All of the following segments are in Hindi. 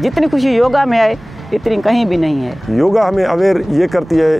जितनी खुशी योगा में आए इतनी कहीं भी नहीं है। योगा हमें अवेयर ये करती है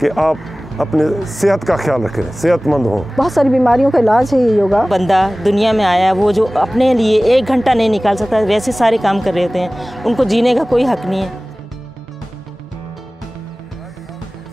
कि आप अपने सेहत का ख्याल रखें सेहतमंद हो। बहुत सारी बीमारियों का इलाज है ये योगा। बंदा दुनिया में आया वो जो अपने लिए एक घंटा नहीं निकाल सकता वैसे सारे काम कर रहे हैं। उनको जीने का कोई हक नहीं है।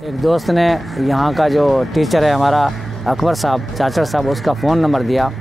एक दोस्त ने यहाँ का जो टीचर है हमारा अकबर साहब चाचर साहब उसका फ़ोन नंबर दिया।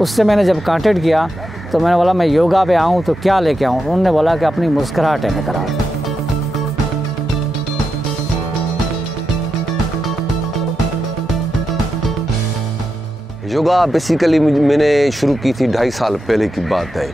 उससे मैंने जब कांटेक्ट किया तो मैंने बोला, मैं योगा पे आऊँ तो क्या लेके आऊँ? उन्होंने बोला कि, अपनी मुस्कुराहट है, करा योगा बेसिकली मैंने शुरू की थी ढाई साल पहले की बात है।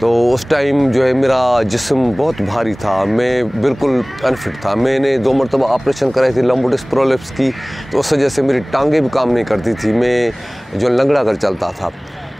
तो उस टाइम जो है, मेरा जिस्म बहुत भारी था। मैं बिल्कुल अनफिट था। मैंने दो मरतबा ऑपरेशन कराई थी लम्बोडिस प्रोलेप्स की। तो उस वजह से मेरी टांगें भी काम नहीं करती थी। मैं जो लंगड़ा कर चलता था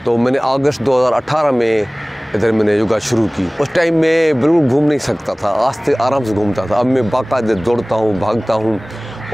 तो मैंने अगस्त 2018 में इधर मैंने योगा शुरू की। उस टाइम मैं बिल्कुल घूम नहीं सकता था आस्ते आराम से घूमता था। अब मैं बाकायदे दौड़ता हूँ, भागता हूँ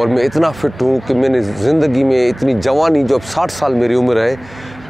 और मैं इतना फिट हूँ कि मैंने ज़िंदगी में इतनी जवानी जो अब साठ साल मेरी उम्र है,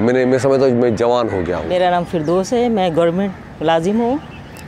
मैंने, मैं समझता हूँ मैं जवान हो गया हूँ। मेरा नाम फिरदोस है, मैं गवर्नमेंट मुलाजिम हूँ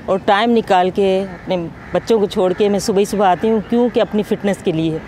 और टाइम निकाल के अपने बच्चों को छोड़ के मैं सुबह सुबह आती हूँ, क्योंकि अपनी फ़िटनेस के लिए।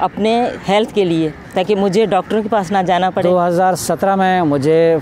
अपने हेल्थ के लिए, ताकि मुझे डॉक्टरों के पास ना जाना पड़े। 2017 में मुझे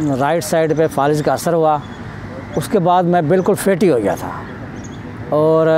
राइट साइड पे फालिज का असर हुआ। उसके बाद मैं बिल्कुल फिट ही हो गया था। और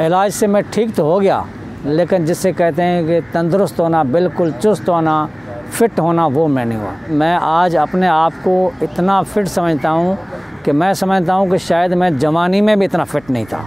इलाज से मैं ठीक तो हो गया, लेकिन जिससे कहते हैं कि तंदुरुस्त होना, बिल्कुल चुस्त होना, फिट होना, वो मैं नहीं हुआ। मैं आज अपने आप को इतना फिट समझता हूँ कि मैं समझता हूँ कि शायद मैं जवानी में भी इतना फिट नहीं था।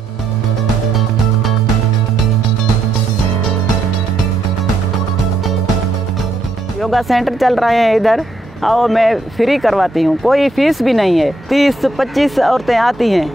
योगा सेंटर चल रहे हैं इधर। आओ मैं फ्री करवाती हूँ। कोई फ़ीस भी नहीं है। तीस पच्चीस औरतें आती हैं।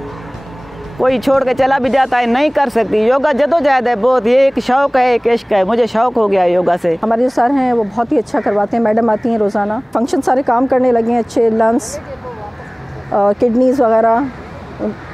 कोई छोड़ के चला भी जाता है नहीं कर सकती। योगा जदोजहद है बहुत। ये एक शौक है एक इश्क है। मुझे शौक हो गया योगा से। हमारे जो सर हैं वो बहुत ही अच्छा करवाते हैं। मैडम आती हैं रोज़ाना। फ़ंक्शन सारे काम करने लगे हैं अच्छे लंग्स किडनीज़ वगैरह।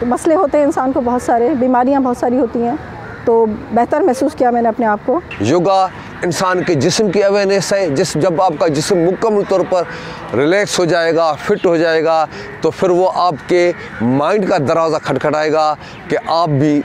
तो मसले होते हैं इंसान को बहुत सारे। बीमारियाँ बहुत सारी होती हैं। तो बेहतर महसूस किया मैंने अपने आप को। योगा इंसान के जिस्म की अवेयरनेस है, जिस जब आपका जिस्म मुकम्मल तौर पर रिलैक्स हो जाएगा फिट हो जाएगा तो फिर वो आपके माइंड का दरवाज़ा खटखटाएगा कि आप भी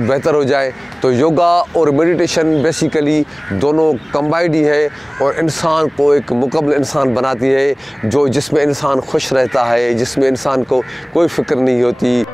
बेहतर हो जाए। तो योगा और मेडिटेशन बेसिकली दोनों कम्बाइंड ही है और इंसान को एक मुकम्मल इंसान बनाती है, जो जिसमें इंसान खुश रहता है, जिसमें इंसान को कोई फ़िक्र नहीं होती।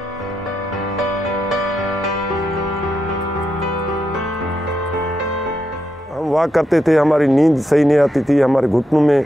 वॉक करते थे हमारी नींद सही नहीं आती थी हमारे घुटनों में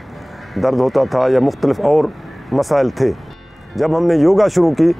दर्द होता था या मुख्तलिफ़ और मसाइल थे। जब हमने योगा शुरू की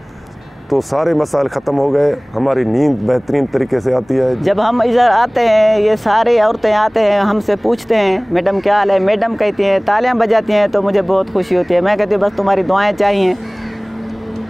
तो सारे मसाइल ख़त्म हो गए हमारी नींद बेहतरीन तरीके से आती है। जब हम इधर आते हैं ये सारे औरतें आते हैं हमसे पूछते हैं मैडम क्या हाल है? मैडम कहती हैं तालियाँ बजाती हैं तो मुझे बहुत खुशी होती है। मैं कहती हूँ बस तुम्हारी दुआएँ चाहिए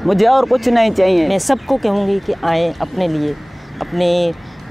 मुझे और कुछ नहीं चाहिए। मैं सबको कहूँगी कि आए अपने लिए अपने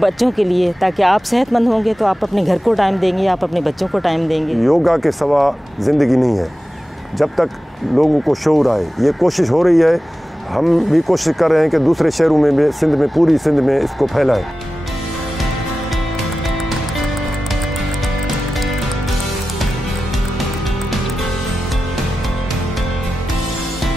बच्चों के लिए, ताकि आप सेहतमंद होंगे तो आप अपने घर को टाइम देंगे, आप अपने बच्चों को टाइम देंगे। योगा के सवा ज़िंदगी नहीं है। जब तक लोगों को शोर आए, ये कोशिश हो रही है। हम भी कोशिश कर रहे हैं कि दूसरे शहरों में भी, सिंध में, पूरी सिंध में इसको फैलाएँ।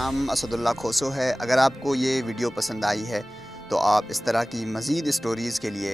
नाम असदुल्ला खोसो है। अगर आपको ये वीडियो पसंद आई है तो आप इस तरह की मज़ीद स्टोरीज़ के लिए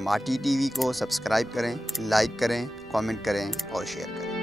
माटी टीवी को सब्सक्राइब करें लाइक करें कमेंट करें और शेयर करें।